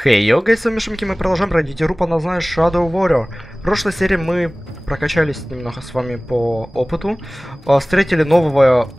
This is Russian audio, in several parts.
Хей, hey, йога, с вами Шимки, мы продолжаем пройти игру под названием Shadow Warrior. В прошлой серии мы прокачались немного с вами по опыту. А, встретили нового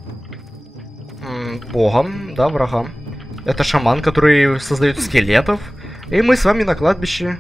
бога, да, врага. Это шаман, который создает скелетов. И мы с вами на кладбище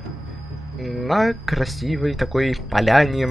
на красивой такой поляне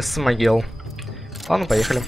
с могил. Ладно, поехали.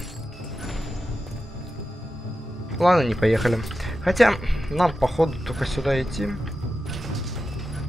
Ладно, не поехали. Хотя, нам, походу, только сюда идти.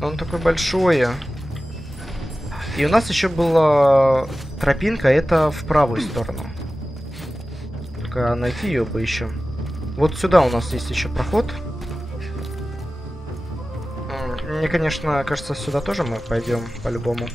Он такой большой. И у нас еще была тропинка, это в правую сторону. Только найти ее бы еще. Вот сюда у нас есть еще проход. Мне, конечно, кажется, сюда тоже мы пойдем по-любому.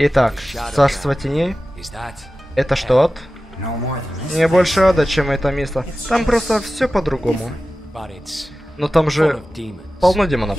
Итак, царство теней. Это что от? Не больше ада, чем это место. Там просто все по-другому. Но там же полно демонов.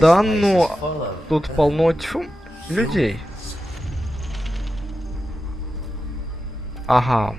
Да, но тут полно тьфу, людей. Ага.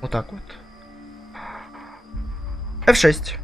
Вот так вот. F6.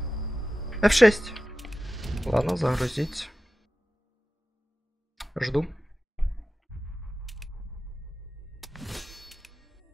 F6. Ладно, загрузить. Жду.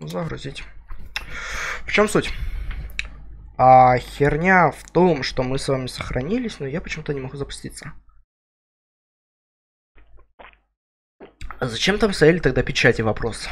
Загрузить. В чем суть? А херня в том, что мы с вами сохранились, но я почему-то не могу запуститься. А зачем там стояли тогда печати вопрос?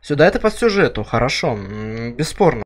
Сюда это по сюжету, хорошо, бесспорно.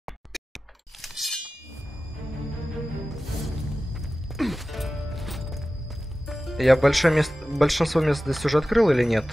Я большое место, большинство мест здесь уже открыл или нет?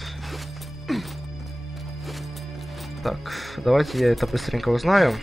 Так, давайте я это быстренько узнаю.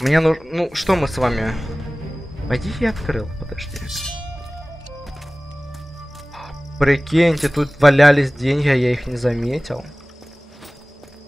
Мне нужно... Ну, что мы с вами... Пойди я открыл, подожди. Прикиньте, тут валялись деньги, а я их не заметил.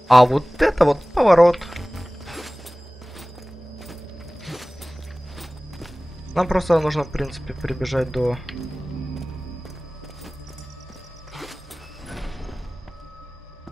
А вот это вот поворот. Нам просто нужно, в принципе, прибежать до...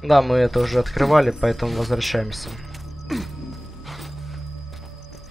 Да, мы это уже открывали, поэтому возвращаемся.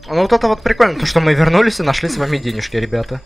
Ну вот это вот прикольно, то что мы вернулись и нашли с вами денежки, ребята.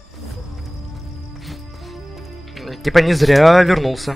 Типа не зря вернулся.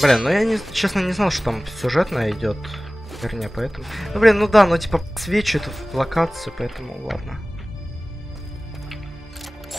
Блин, ну я не, честно не знал, что там сюжетная идет. Вернее, поэтому. Ну блин, ну да, ну типа свечит в локацию, поэтому ладно.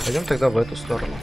Пойдем тогда в эту сторону.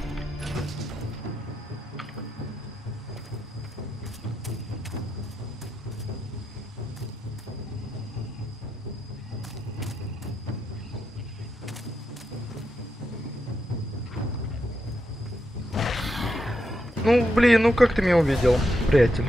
Ну, блин, ну как ты меня увидел, приятель?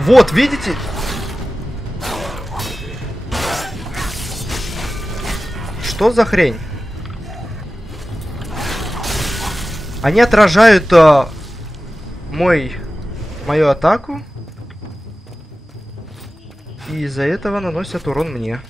Вот, видите? Что за хрень? Они отражают а, мой мою атаку. И из-за этого наносят урон мне.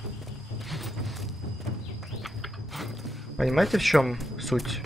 Понимаете, в чем суть?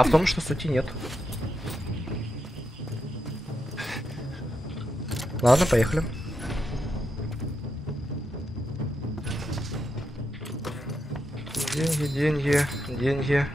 А в том, что сути нет. Ладно, поехали. Деньги, деньги, деньги.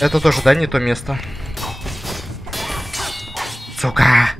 Это тоже, да, не то место? Сука!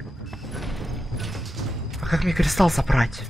А как мне кристалл забрать?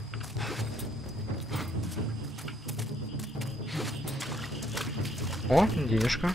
О, денежка.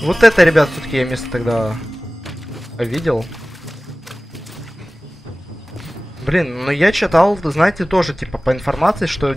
Вот это, ребят, все-таки я место тогда видел. Блин, ну я читал, знаете, тоже, типа, по информации, что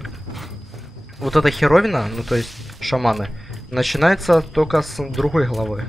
вот эта херовина, ну то есть шаманы, начинается только с другой главы.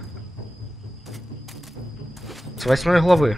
С восьмой главы.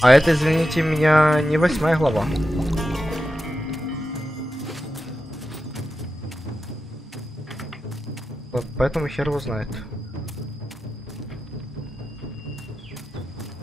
А это, извините меня, не восьмая глава. Поэтому хер его знает.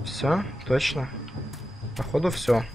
Все, точно. Походу все.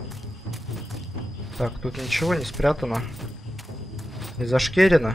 Так, тут ничего не спрятано. Не зашкерено.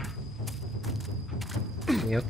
Нет.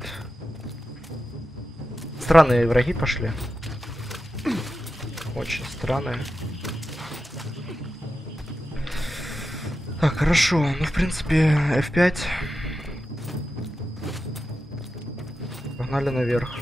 Странные враги пошли. Очень странные. Так, хорошо. Ну, в принципе, F5. Погнали наверх.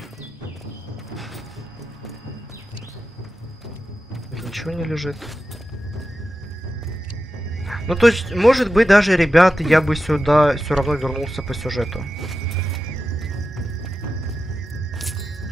Ничего не лежит. Ну, то есть, может быть, даже, ребят, я бы сюда все равно вернулся по сюжету.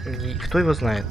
И кто его знает?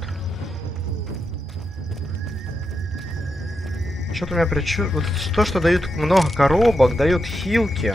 Что-то у меня причу... Вот то, что дают много коробок, дают хилки.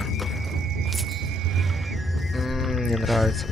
М -м, не нравится.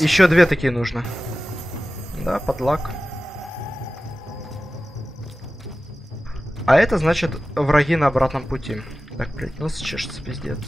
Еще две такие нужно. Да, подлак. А это значит враги на обратном пути. Так, блядь, нос чешется, пиздец.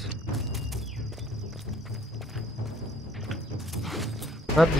Надо...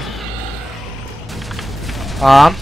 А.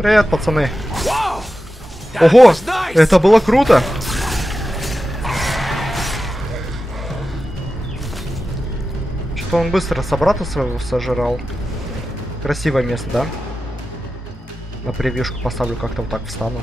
Привет, пацаны. Ого, это было круто. Что он быстро собрата своего сожрал. Красивое место, да? На превьюшку поставлю, как-то вот так встану.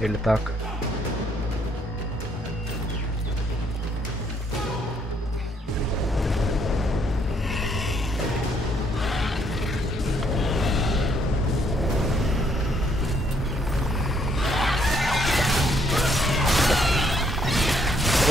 Или так.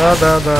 Да, да, да.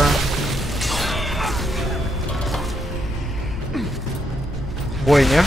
Бойня.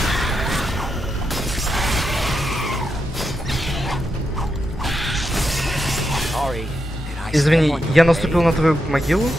Извини, я наступил на твою могилу?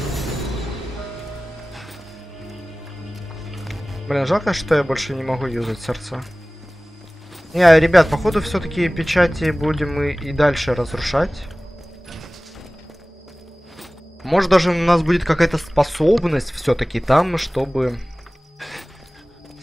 Блин, жалко, что я больше не могу юзать сердца. Не, ребят, походу все-таки печати будем мы и дальше разрушать. Может даже у нас будет какая-то способность все-таки там, чтобы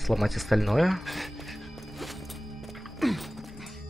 сломать остальное.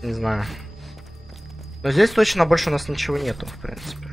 Не знаю. Но здесь точно больше у нас ничего нету, в принципе.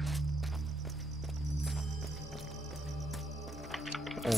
О.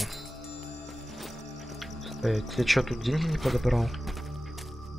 Стоять. Я что, тут деньги не подобрал?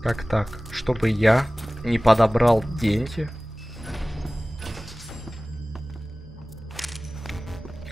Как так? Чтобы я не подобрал деньги?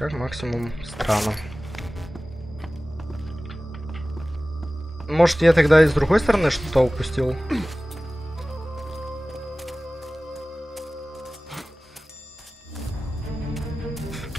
Как максимум странно. Может, я тогда и с другой стороны что-то упустил?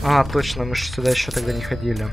А, точно, мы же сюда еще тогда не ходили.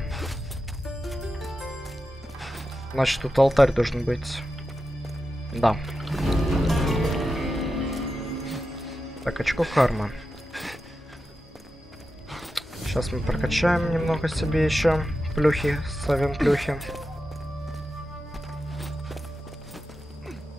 Значит, тут алтарь должен быть. Да. Так, очко карма. Сейчас мы прокачаем немного себе еще плюхи, ставим плюхи.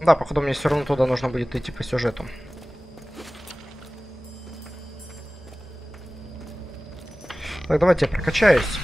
Да, походу мне все равно туда нужно будет идти по сюжету. Так, давайте я прокачаюсь.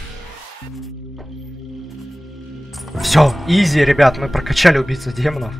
Все, изи, ребят, мы прокачали убийцу демонов.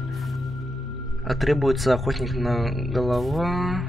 А требуется охотник на голова.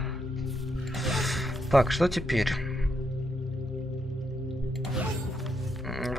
Так, что теперь?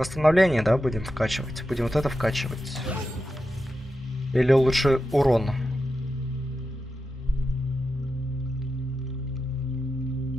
Восстановление, да, будем вкачивать? Будем вот это вкачивать. Или лучше урон?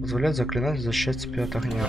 Позволяет заклинать защищать себя от огня.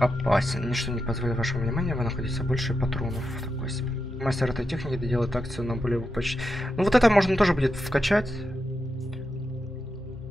Опасен. Ничто не позволит вашему вниманию, вы находите больше патронов. Такой себе. Мастер этой техники делает акцию на более почти. Ну вот это можно тоже будет вкачать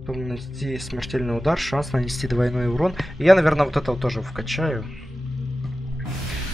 чтобы нанести смертельный удар, шанс нанести двойной урон. И я, наверное, вот это вот тоже вкачаю.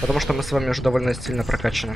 Потому что мы с вами уже довольно сильно прокачаны.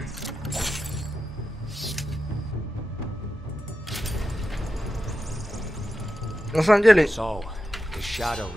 На самом деле,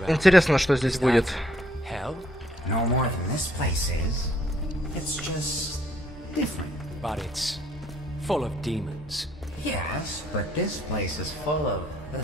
интересно, что здесь будет. But it's full of demons. Yes, but this place is full of uh,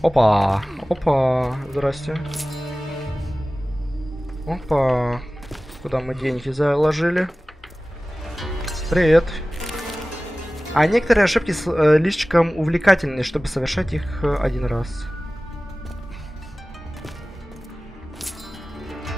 Опа, опа, здрасте. Опа, куда мы деньги заложили? Привет. А некоторые ошибки с, э, слишком увлекательны, чтобы совершать их э, один раз.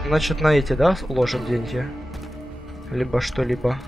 Значит, на эти, да, уложим деньги? Либо что-либо.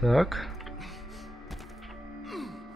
Так.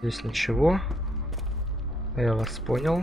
Здесь ничего. Я вас понял.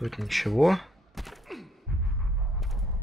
Тут ничего.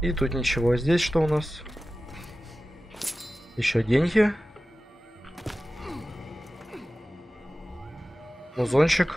И тут ничего. Здесь что у нас? Еще деньги. Музончик.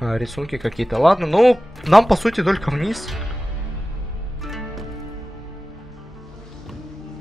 А, рисунки какие-то. Ладно, ну, нам по сути только вниз.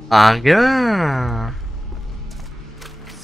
Ага.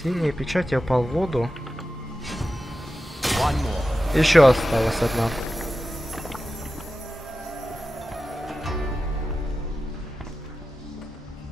Синяя печать, я упал в воду. Еще осталась одна.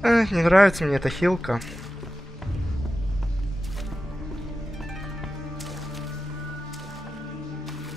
Эх, не нравится мне эта хилка.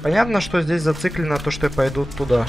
Понятно, что здесь зациклено то, что я пойду туда.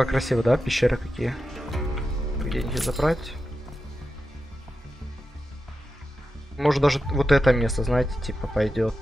Как красиво, да? Пещеры какие. Деньги забрать. Может даже вот это место, знаете, типа пойдет.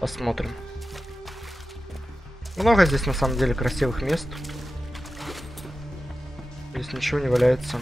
Посмотрим. Много здесь на самом деле красивых мест. Здесь ничего не валяется.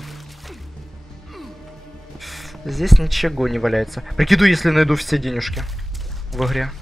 Здесь ничего не валяется. Прикиду, если найду все денежки в игре.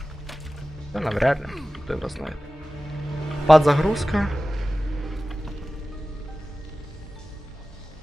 Да навряд ли. Кто его знает. Подзагрузка.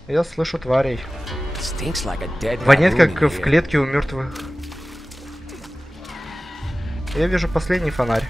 Я слышу тварей. Воняет, как в клетке у мертвых. Я вижу последний фонарь.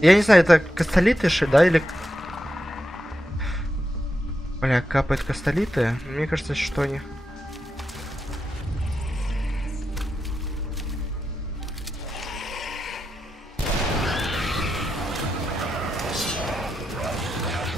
Я не знаю, это костолитыши, да, или... Бля, капает костолиты. Мне кажется, что они...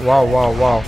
Вау, вау, вау.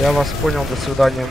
Я вас понял, до свидания.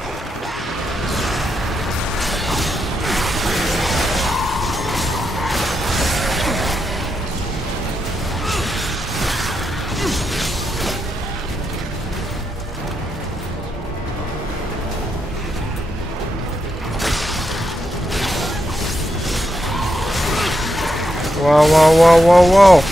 Вау, вау, вау, вау, вау.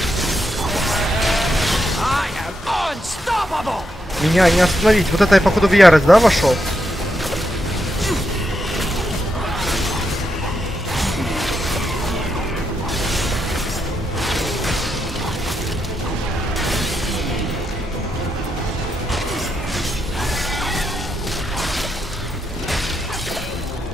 Меня не остановить. Вот это я, походу, в ярость, да, вошел?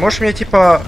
Может мне типа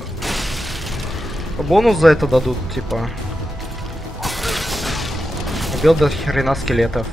бонус за это дадут, типа. Убил до хрена скелетов.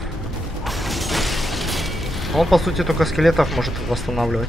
Он по сути только скелетов может восстанавливать.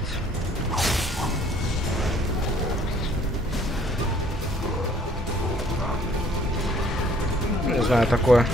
Не знаю, такое.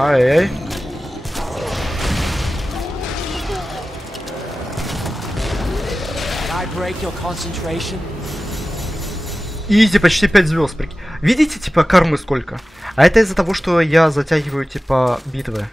Ай-яй. Изи, почти 5 звезд. прикинь. Видите, типа, кармы сколько? А это из-за того, что я затягиваю, типа, битвы.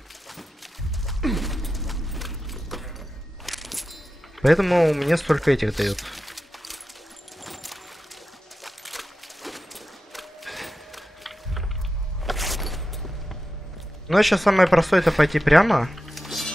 Поэтому мне столько этих дают. Ну, а сейчас самое простое это пойти прямо.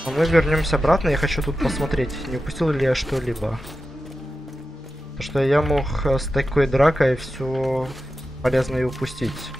А мы вернемся обратно. Я хочу тут посмотреть, не упустил ли я что-либо. Потому что я мог э, с такой дракой все полезное упустить.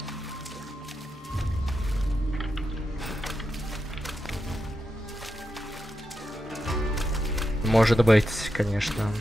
Может быть, конечно.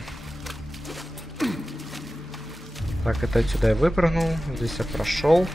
Так, это отсюда я выпрыгнул. Здесь я прошел.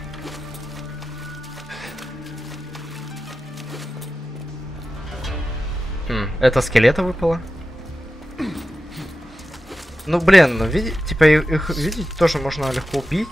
Это скелета выпало? Ну, блин, ну, види, типа, их, видите, тоже можно легко убить.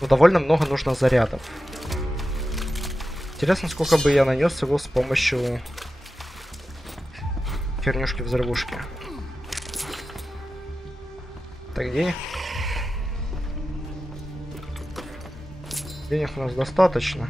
Но довольно много нужно зарядов. Интересно, сколько бы я нанес его с помощью хернюшки-взрывушки. Так, денег? Денег у нас достаточно.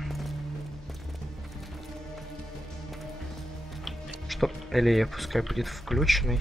Или пускай будет включенный.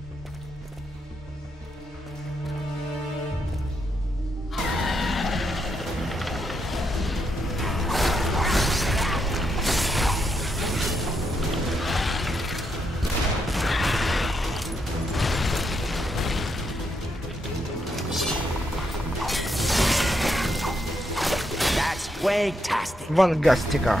Вангастика.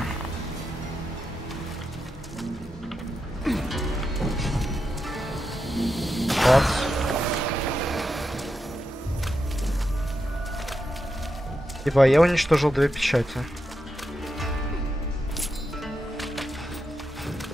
Типа, я уничтожил две печати.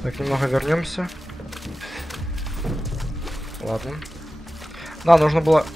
Так, немного вернемся. Ладно. Да, нужно было,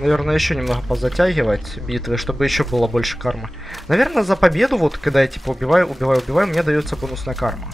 наверное, еще немного позатягивать битвы, чтобы еще было больше кармы. Наверное, за победу, вот когда я типа убиваю, убиваю, убиваю, мне дается бонусная карма.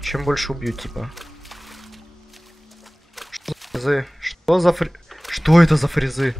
Чем больше убью, типа. Что за? Что за фри... Что это за фризы?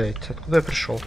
Дайте, откуда я пришел?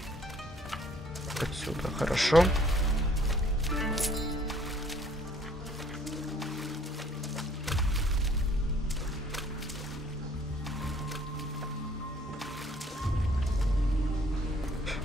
Отсюда, хорошо.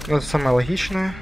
Ну, это самое логичное.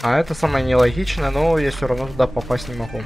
А это самое нелогичное, но я все равно туда попасть не могу.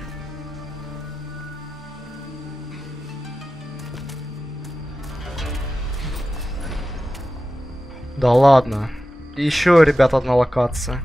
Да ладно. Еще, ребята, одна локация.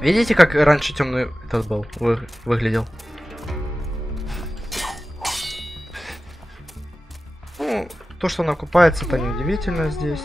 Видите, как раньше темный этот был, вы, выглядел? Ну, то, что она купается, это неудивительно здесь.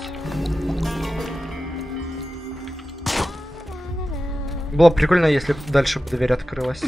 Было бы прикольно, если дальше дверь открылась.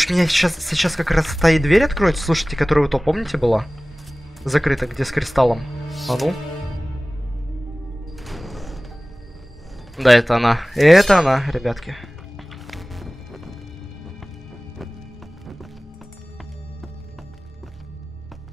Может, меня сейчас, сейчас как раз та и дверь откроется, слушайте, которая вы то помните была? Закрыта, где с кристаллом. А ну? Да, это она. Это она, ребятки.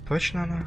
Точно она?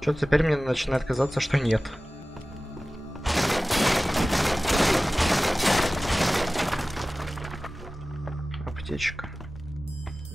Что-то теперь мне начинает казаться, что нет.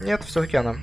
Нет, все-таки она.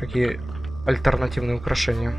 Какие альтернативные украшения.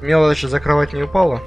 Мелочь за кровать не упала.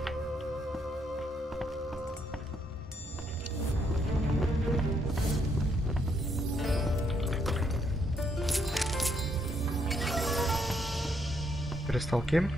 Кристалки.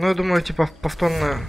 Ну, я думаю, типа, повторно...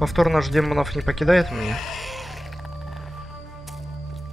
Повторно аж демонов не покидает меня.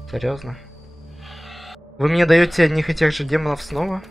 Серьезно? Вы мне даете одних и тех же демонов снова?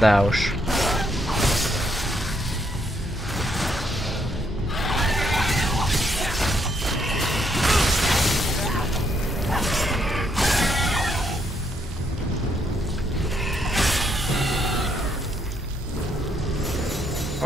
Да уж.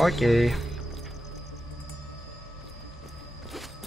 Окей.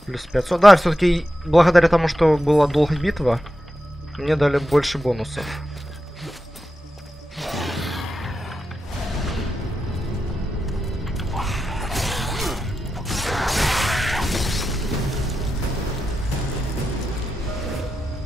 Плюс 500. Да, все-таки благодаря тому, что была долгая битва, мне дали больше бонусов.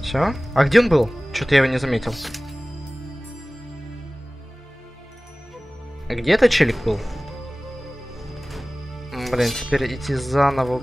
Все? А где он был? Что-то я его не заметил. А где этот челик был? Блин, теперь идти заново.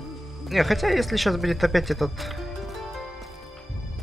Не, хотя если сейчас будет опять этот...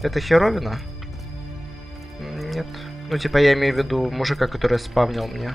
Это херовина? Нет. Ну, типа, я имею в виду мужика, который спавнил мне.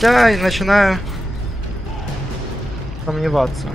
Хотя начинаю сомневаться.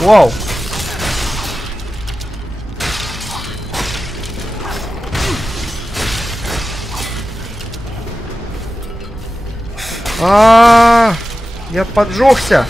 Вау! А, я поджегся.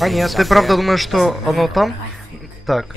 А нет, thing's ты правда думаешь, что оно там? Так,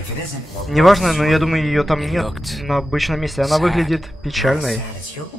неважно, но я думаю, ее там нет на обычном месте. Она выглядит печальной.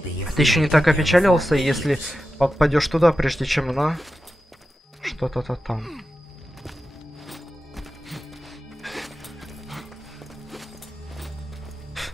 if Ты еще не так опечалился, если попадешь туда, прежде чем она что-то-то там.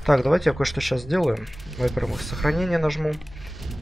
Так, давайте я кое-что сейчас сделаю. Во-первых, сохранение нажму.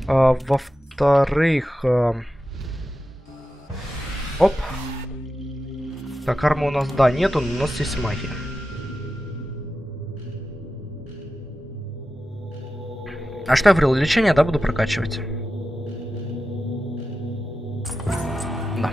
А, Во-вторых... а, Оп. Так, армы у нас, да, нету, но у нас есть магия. А что я говорил, лечение, да, буду прокачивать? Да.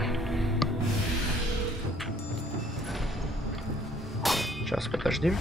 Сейчас, подожди.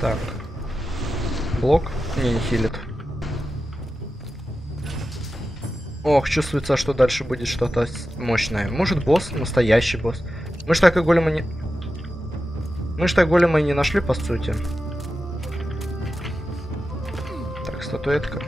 Так. Блок. Не, не хилит. Ох, чувствуется, что дальше будет что-то мощное. Может, босс? Настоящий босс. Мы ж так и голема не... Мы ж так голема и не нашли, по сути. Так, статуэтка.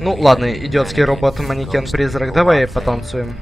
Ну, ладно, идиотский робот-манекен-призрак. Давай потанцуем.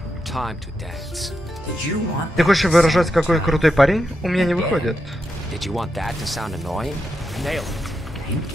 Ты хочешь выражать, какой крутой парень? У меня не выходит.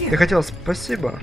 Ты хотел спасибо?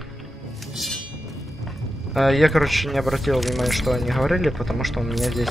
А, Я, короче, не обратил внимания, что они говорили, потому что у меня здесь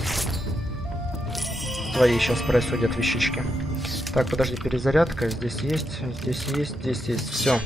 твои сейчас происходят вещички. Так, подожди, перезарядка. Здесь есть, здесь есть, здесь есть. Все.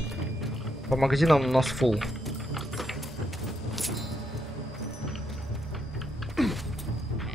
По магазинам у нас full.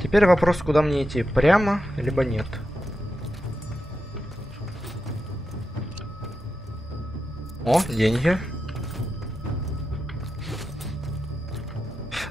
Теперь вопрос, куда мне идти. Прямо, либо нет. О, деньги.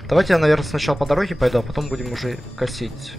Давайте я, наверное, сначала по дороге пойду, а потом будем уже косить.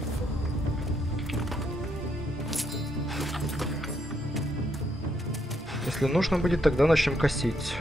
Если нужно будет, тогда начнем косить.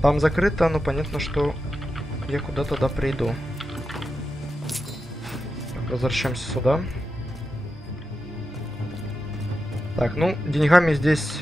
Там закрыто, но понятно, что я куда-то да приду. Так, Возвращаемся сюда. Так, ну, деньгами здесь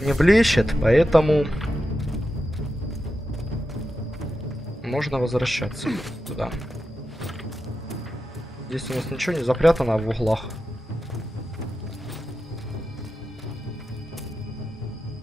не блещет, поэтому можно возвращаться туда. Здесь у нас ничего не запрятано в углах.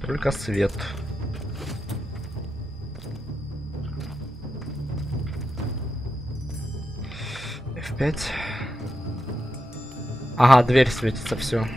Только свет. F5. Ага, дверь светится, все.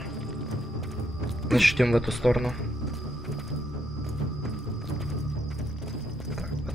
Значит, идем в эту сторону.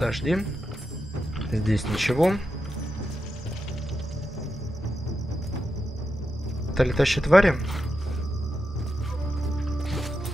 Подожди. Здесь ничего. Это летающие твари?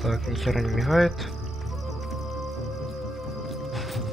Так, нихера не мигает.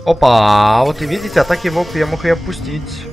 Опа! Вот и видите, атаки мог, я мог и опустить.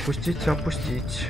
Опустить, опустить.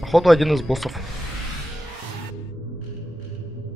Походу один из боссов.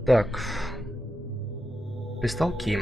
Так. Кристалки.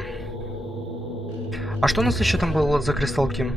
А что у нас еще там было за кристалки?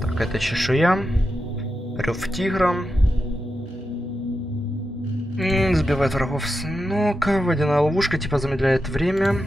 Так, это чешуя. Рев тигра. Сбивает врагов с ног. Водяная ловушка типа замедляет время.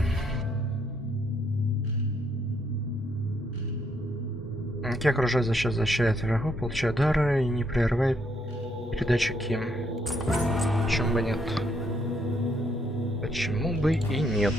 Ки окружает за счет защищает врагов, получает удары и не прерывает передачу Ким. Почему бы нет? Почему бы и нет?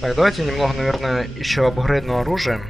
Так, давайте немного, наверное, еще апгрейдну оружие.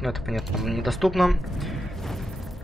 Ну, это, понятно, недоступно.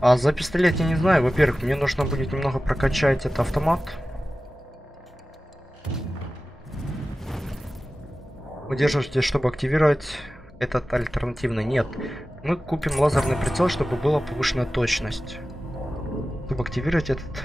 А за пистолет я не знаю. Во-первых, мне нужно будет немного прокачать этот автомат. Удерживайте, чтобы активировать этот альтернативный. Нет. Мы купим лазерный прицел, чтобы была повышенная точность. Чтобы активировать этот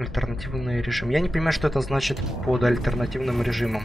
альтернативный режим. Я не понимаю, что это значит под альтернативным режимом.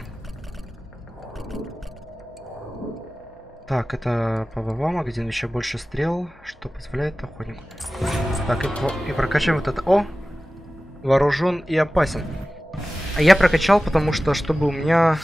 Так, это ПВВ, магазин еще больше стрел, что позволяет охотнику. Так, и, и прокачаем вот это. О! Вооружен и опасен. А я прокачал, потому что, чтобы у меня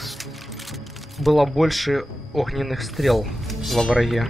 было больше огненных стрел во враге.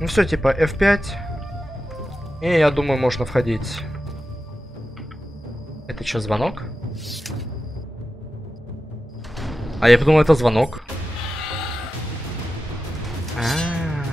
Ну все, типа F5. И я думаю, можно входить. Это что, звонок? А я подумал, это звонок. А.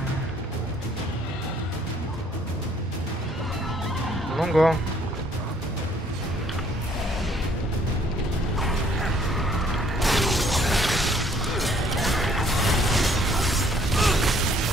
Ну го.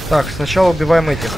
Так, сначала убиваем этих.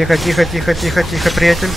Тихо, тихо, тихо, тихо, тихо, приятель.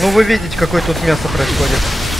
Ну вы видите, какое тут мясо происходит.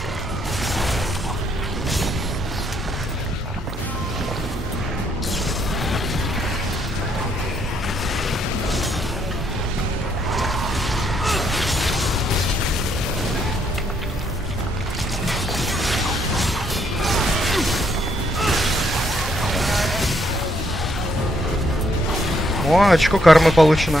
Очко кармы получено.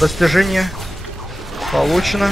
Достижение получено.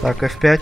Так, F5.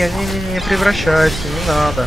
Ну не, не, не, не превращайся, не надо.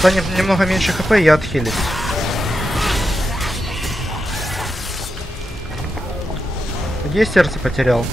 Станет немного меньше хп, я отхилюсь. Где сердце потерял?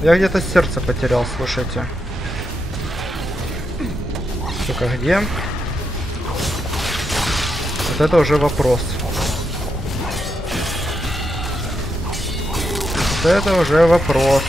Я где-то сердце потерял, слушайте. Сука, где? Вот это уже вопрос. Вот это уже вопрос.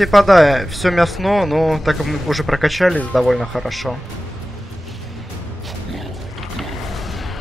Типа, да, все мясно, но так мы уже прокачались довольно хорошо.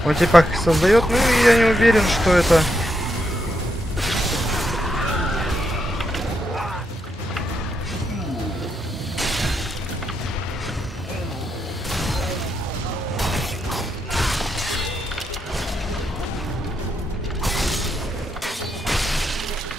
Он типа создает, ну я не уверен, что это.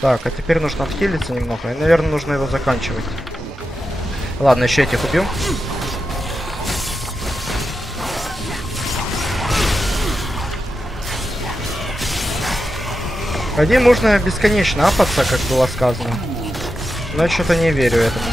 Так, а теперь нужно отхилиться немного. И, наверное, нужно его заканчивать. Ладно, еще этих убью. Один можно бесконечно апаться, как было сказано. Но я что-то не верю этому.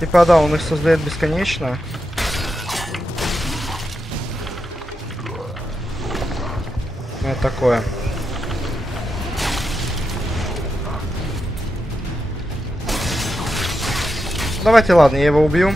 Типа, да, он их создает бесконечно. Такое. Давайте, ладно, я его убью.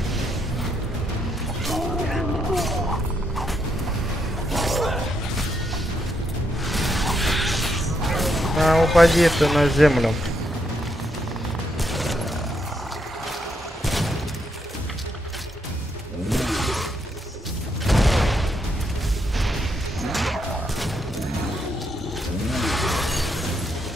А, упади ты на землю.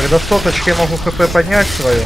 Так, до соточки я могу хп поднять свою.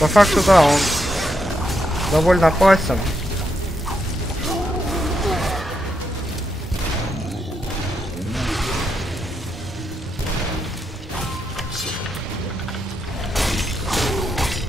По факту, да, он довольно опасен.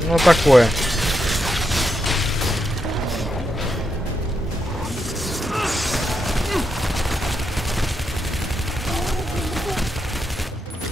Ну, такое.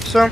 Все.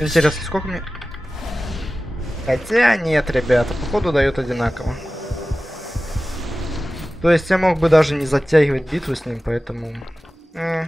Интересно, сколько мне... Хотя нет, ребята, походу дает одинаково. То есть я мог бы даже не затягивать битву с ним, поэтому... Э,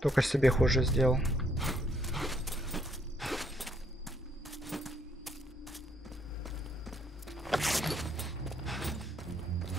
только себе хуже сделал.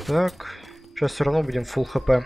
Так, сейчас все равно будем full хп.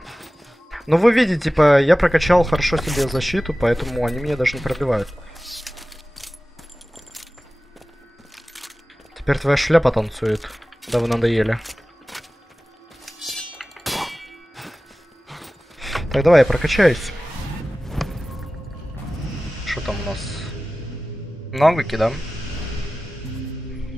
Но вы видите, типа, я прокачал хорошо себе защиту, поэтому они меня даже не пробивают. Теперь твоя шляпа танцует. Да вы надоели. Так, давай я прокачаюсь. Что там у нас? Навыки, да?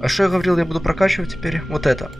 А что я говорил, я буду прокачивать теперь? Вот это.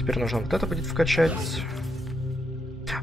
Теперь нужно вот это будет вкачать.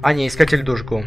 А, не, искатель душ го.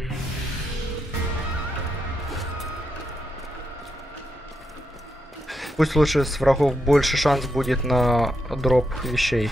Пусть лучше с врагов больше шанс будет на дроп вещей.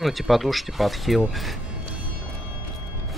Ну, типа душ, типа отхил.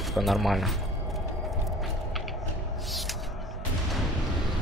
Типа нормально.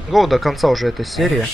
Гоу до конца уже этой серии.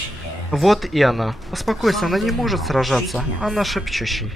Вот и она. Успокойся, она не может сражаться. Она шепчущий.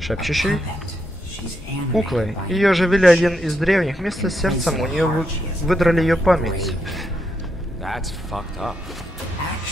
Шепчущий? By Ее оживили один из древних. Вместо с сердцем у нее вы... выдрали ее память.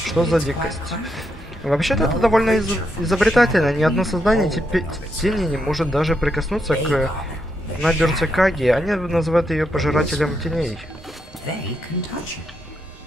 Что за дикость? Вообще-то это довольно из... изобретательно. Ни одно создание тени не может даже прикоснуться к наберце Каги. Они называют ее пожирателем теней.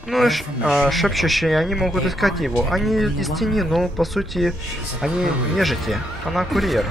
Ну и ш- а, шепчущие, они могут искать его. Они из тени, но по сути они нежити. Она курьер.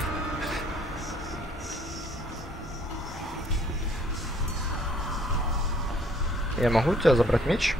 Я могу у тебя забрать меч?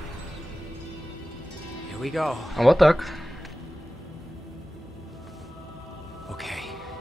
А Вот так.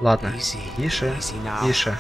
Ладно, тише, тише.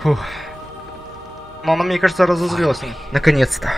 Фух. Но она, мне кажется, разозлилась. Наконец-то.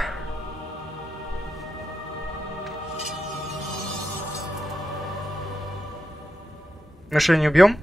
Мы что, не убьем?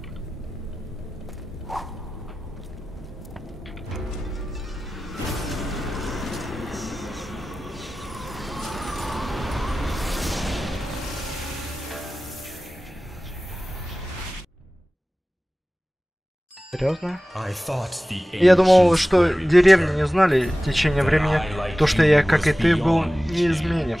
Я думал, что деревни не знали течение времени, то, что я, как и ты, был неизменен.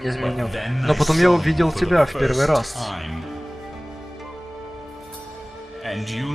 Неизменен. Но потом я увидел тебя в первый раз.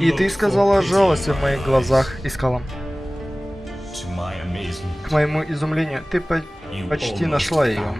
И ты сказала жалости в моих глазах, искала. К моему изумлению, ты по- почти нашла ее.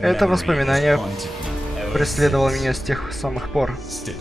Это воспоминание преследовало меня с тех самых пор.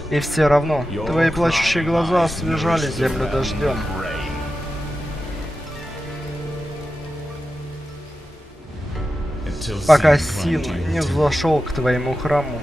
И все равно, твои плачущие глаза освежали землю дождем. Пока Син не взошел к твоему храму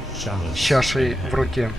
с чашей в руке.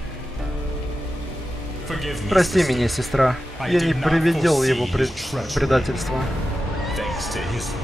Прости меня, сестра. Я не приведел его пред... предательство.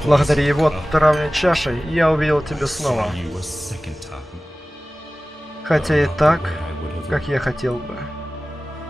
Благодаря его травме чашей я увидел тебя снова. Хотя и так, как я хотел бы.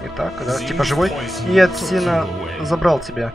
И так, да? Типа живой? И от Сина забрал тебя.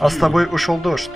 А с тобой ушел дождь.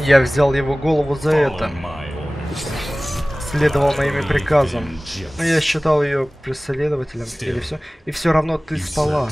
Я взял его голову за это. Следовал моим приказам. Но я считал ее преследователем. Или все. И все равно ты спала.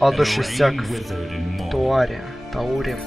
А дождь иссяк в Туаре. Тауре.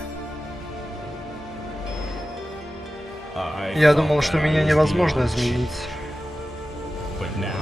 Я думал, что меня невозможно изменить.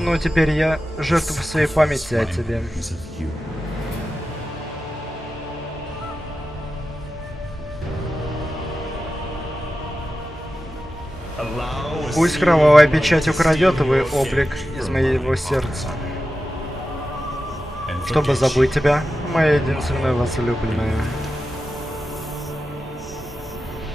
Но теперь я жертва своей памяти о тебе. Пусть кровавая печать украдет твой облик из моего сердца. Чтобы забыть тебя, моя единственная возлюбленная.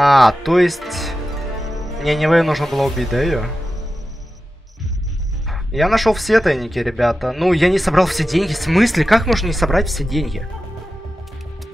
А, то есть... Ниневе нужно было убить, да, ее? Я нашел все тайники, ребята. Ну, я не собрал все деньги. В смысле? Как можно не собрать все деньги?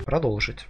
Продолжить.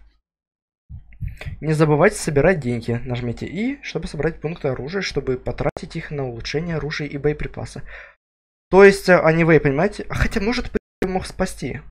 Не забывайте собирать деньги. Нажмите И, чтобы собрать пункты оружия, чтобы потратить их на улучшение оружия и боеприпасы. То есть, а не вы, понимаете? А хотя, может мог спасти.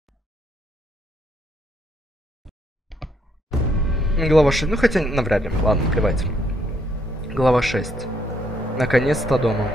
Глава 6. Ну, хотя, навряд ли. Ладно, плевать. Глава 6. Наконец-то дома.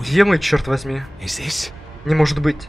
Где мы, черт возьми? Не может быть.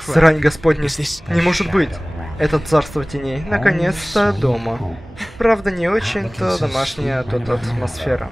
Срань господня. This- Не может быть. Это царство теней. Наконец-то дома. Правда, не очень-то домашняя тут атмосфера.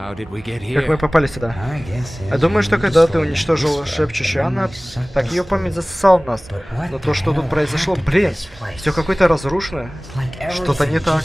How did we get Как мы попали сюда? Я думаю, что когда ты уничтожил шепчущую Анна, так ее память засосала нас. Но то, что тут произошло, блин, все какое-то разрушенное. Что-то не так.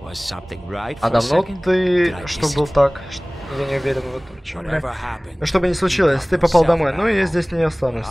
Was something right А давно ты, что был так? Я не уверен в этом. Ну, Что бы ни случилось, ты попал домой, но я здесь не останусь.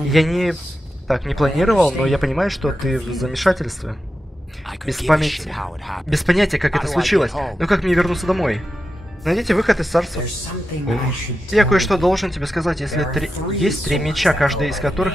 Я не... Так, не планировал, но я понимаю, что ты в замешательстве. Без памяти. Без понятия, как это случилось. Ну как мне вернуться домой? Найдите выход из царства. Я кое-что должен тебе сказать, если три... есть три меча, каждый из которых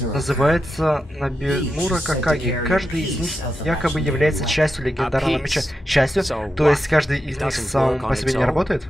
называется Набимура Какаги. Каждый из них якобы является частью легендарного меча. Частью? То есть каждый из них сам по себе не работает?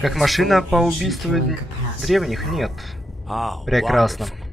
Как машина по убийству древних? Нет. Oh, Прекрасно. wonderful.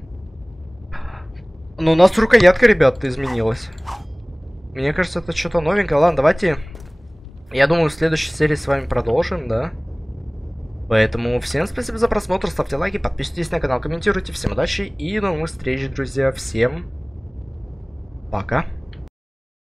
Ну, у нас рукоятка, ребята, изменилась. Мне кажется, это что-то новенькое. Ладно, давайте... Я думаю, в следующей серии с вами продолжим, да? Поэтому всем спасибо за просмотр, ставьте лайки, подписывайтесь на канал, комментируйте. Всем удачи и до новых встреч, друзья. Всем пока.